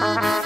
Bye.